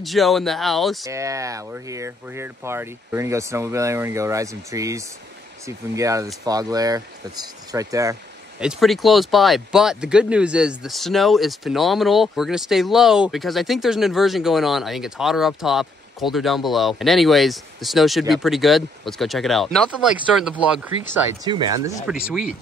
Joe in the house. Yeah, we're here. We're here to party. We're gonna go snowmobiling. We're gonna go ride some trees. See if we can get out of this fog layer. That's, that's right there. It's pretty close by, but the good news is the snow is phenomenal. We're gonna stay low because I think there's an inversion going on. I think it's hotter up top, colder down below. And anyways, the snow should be pretty good. Let's go check it out. Nothing like starting the vlog creekside too, man. This is pretty sweet.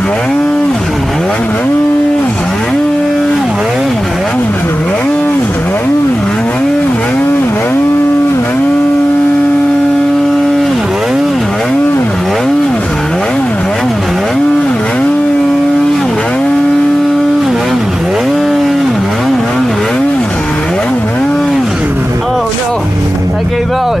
Gave out.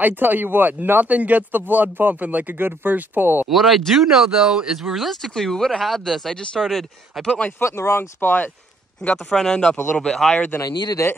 I tell you what, nothing gets the blood pumping like a good first pull. What I do know though is realistically we would have had this. I just started, I put my foot in the wrong spot and got the front end up a little bit higher than I needed it.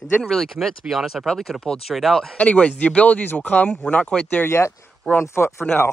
And didn't really commit to be honest. I probably could have pulled straight out. Anyways, the abilities will come. We're not quite there yet. We're on foot for now.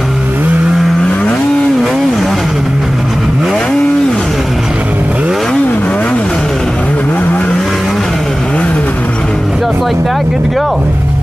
Just like that, good to go.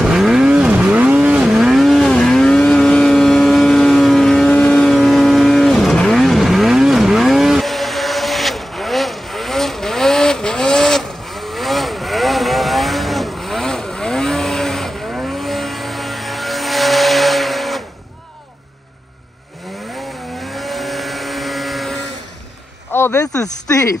Oh, this is steep.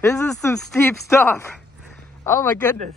This is some steep stuff. Oh my goodness.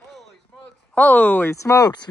Holy smokes. Holy smokes.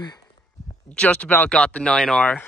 Just about got the 9R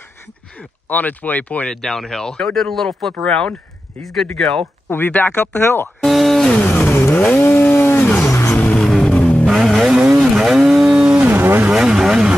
on its way pointed downhill. Joe did a little flip around. He's good to go. We'll be back up the hill.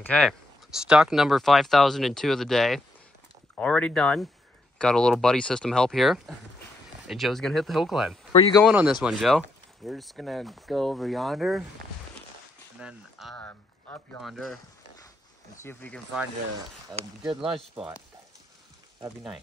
Okay, stock number 5002 of the day. Already done. Got a little buddy system help here. And Joe's gonna hit the hill climb. Where you going on this one, Joe? We're just gonna go over yonder and then um, up yonder and see if we can find a, a good lunch spot. That'd be nice.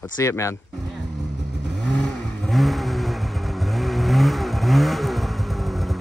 Let's see it, man.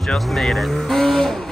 Just made it.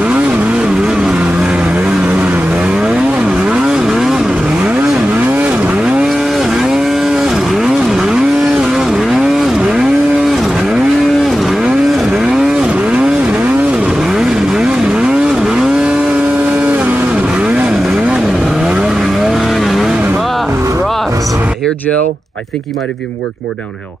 Rocks. I Joe. I think he might have even worked more downhill.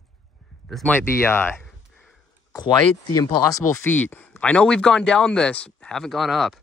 This might be uh quite the impossible feat. I know we've gone down this, haven't gone up.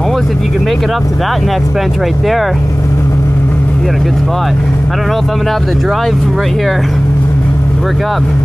Almost if you can make it up to that next bench right there, you got a good spot. I don't know if I'm gonna have the drive from right here to work up.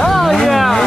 Oh yeah!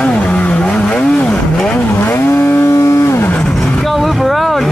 Go loop around.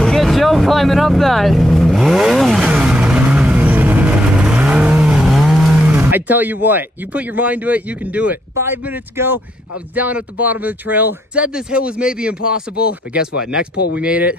We'll get Joe climbing up that. I tell you put your mind to it, you can do it. Five minutes ago, I was down at the bottom of the trail. Said this hill was maybe impossible, but guess what? Next pull, we made it.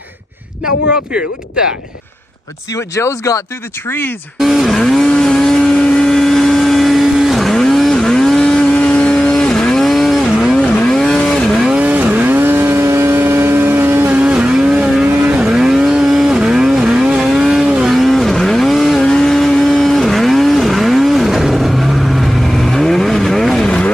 Now we're up here. Look at that. Let's see what Joe's got through the trees.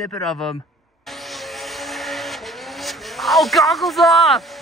Snippet of him. Oh, goggles off!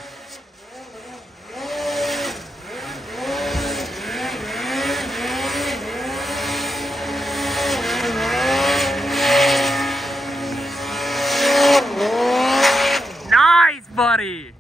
Nice, buddy!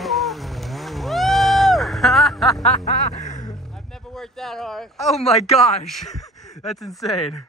I've never worked that hard. Oh my gosh, that's insane.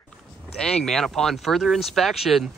Dang, man, upon further inspection,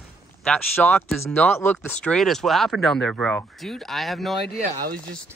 that shock does not look the straightest. What happened down there, bro? Dude, I have no idea. I was just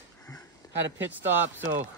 had a pit stop, so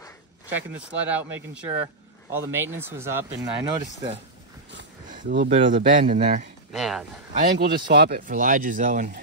checking the sled out, making sure all the maintenance was up, and I noticed the, a little bit of the bend in there. Man, I think we'll just swap it for Elijah's though, and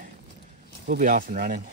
we'll be off and running.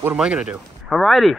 what am I gonna do? Alrighty,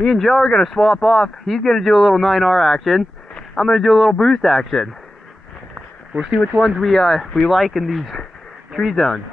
me and Joe are gonna swap off. He's gonna do a little 9R action. I'm gonna do a little boost action. We'll see which ones we uh, we like in these tree zones.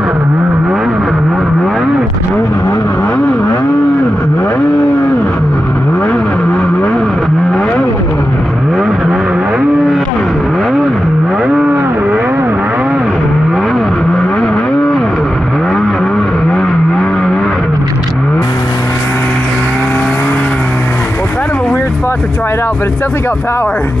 Well, kind of a weird spot to try it out, but it's definitely got power.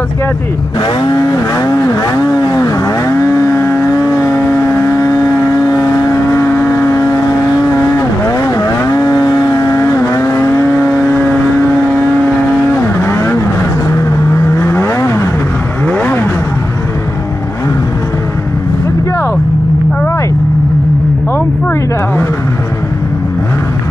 Let's get it.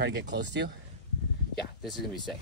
Try to get close to you. Yeah, this is gonna be sick.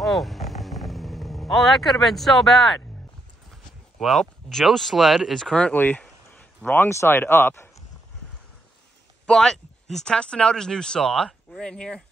Oh. Oh, that could have been so bad. Well, Joe's sled is currently wrong side up. But he's testing out his new saw, We're in here.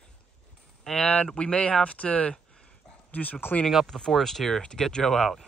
and we may have to do some cleaning up the forest here to get Joe out.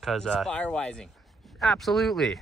Cause uh, Firewising. Absolutely.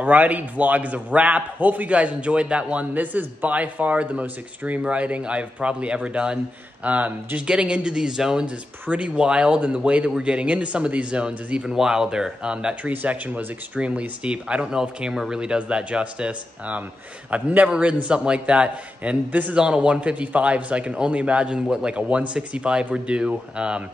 Alrighty, vlog is a wrap. Hopefully you guys enjoyed that one. This is by far the most extreme riding I've probably ever done. Um, just getting into these zones is pretty wild, and the way that we're getting into some of these zones is even wilder. Um, that tree section was extremely steep. I don't know if camera really does that justice. Um, I've never ridden something like that, and this is on a 155, so I can only imagine what like a 165 would do. Um,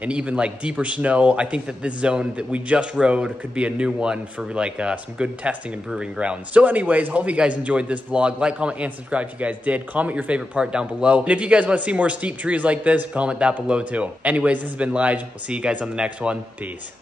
and even like deeper snow, I think that this zone that we just rode could be a new one for like uh, some good testing and proving grounds. So anyways, hope you guys enjoyed this vlog. Like, comment, and subscribe if you guys did. Comment your favorite part down below. And if you guys want to see more steep trees like this, comment that below too. Anyways, this has been Lydge. We'll see you guys on the next one. Peace.